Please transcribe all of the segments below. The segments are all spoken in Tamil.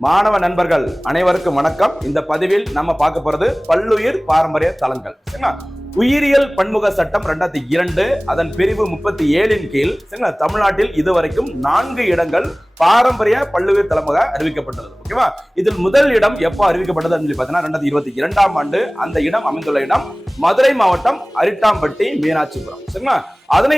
மாணவ நண்பர்கள் அனைவருக்கும் வணக்கம். இந்த பதிவில் நம்ம பார்க்க போறது பல்லுயிர் பாரம்பரிய தலங்கள் சரிங்களா? உயிரியல் பன்முக சட்டம் ரெண்டாயிரத்தி இரண்டு அதன் பிரிவு முப்பத்தி ஏழின் கீழ் சரிங்களா? தமிழ்நாட்டில் இதுவரைக்கும் நான்கு இடங்கள் பாரம்பரிய பல்லுயிர் தலமாக அறிவிக்கப்பட்டுள்ளது. ஓகேவா? இதில் முதல் இடம் எப்போ அறிவிக்கப்பட்டது அப்படின்னு சொல்லி பார்த்தீங்கன்னா ரெண்டாயிரத்தி இருபத்தி இரண்டாம் ஆண்டு அந்த இடம் அமைந்துள்ள இடம் மதுரை மாவட்டம் அரிட்டாம்பட்டி மீனாட்சிபுரம். சரிங்களா? அதனை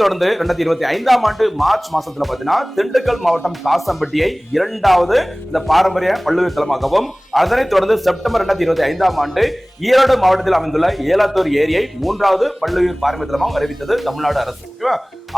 தொடர்ந்து ரெண்டாயிரத்தி இருபத்தி ஐந்தாம் ஆண்டு மார்ச் மாசத்துல பாத்தீங்கன்னா திண்டுக்கல் மாவட்டம் காசம்பட்டியை இரண்டாவது இந்த பாரம்பரிய பல்லுயிர் தலமாகவும் அதனைத் தொடர்ந்து செப்டம்பர் ரெண்டாயிரத்தி இருபத்தி ஐந்தாம் ஆண்டு ஈரோடு மாவட்டத்தில் அமைந்துள்ள ஏலாத்தூர் ஏரியை மூன்றாவது பல்லுயிர் பாரம்பரிய தலமாக அறிவித்தது தமிழ்நாடு அரசு.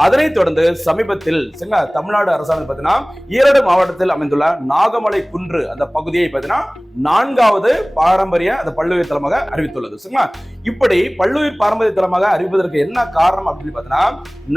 அதனைத் தொடர்ந்து சமீபத்தில் சரிங்களா தமிழ்நாடு அரசாங்கம் பார்த்தீங்கன்னா ஈரோடு மாவட்டத்தில் அமைந்துள்ள நாகமலை குன்று அந்த பகுதியை பார்த்தீங்கன்னா நான்காவது பாரம்பரிய அந்த பல்லுயிர் தலமாக அறிவித்துள்ளது. சரிங்களா? இப்படி பல்லுயிர் பாரம்பரிய தலமாக அறிவிப்பதற்கு என்ன காரணம் அப்படின்னு பார்த்தீங்கன்னா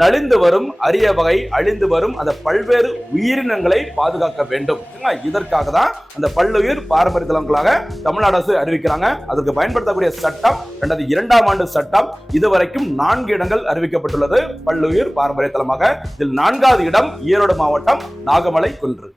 நலிந்து வரும் அரிய வகை அழிந்து வரும் அந்த பல்வேறு உயிரினங்களை பாதுகாக்க வேண்டும். சரிங்களா? இதற்காக தான் அந்த பல்லுயிர் பாரம்பரிய தலங்களாக தமிழ்நாடு அரசு அறிவிக்கிறாங்க. அதற்கு பயன்படுத்தக்கூடிய சட்டம் இரண்டாவது இரண்டாம் ஆண்டு சட்டம் இதுவரைக்கும் நான்கு இடங்கள் அறிவிக்கப்பட்டுள்ளது. பல்லுயிர் பாரம்பரிய தலமாக இதில் நான்காவது இடம் ஈரோடு மாவட்டம் நாகமலை குன்று.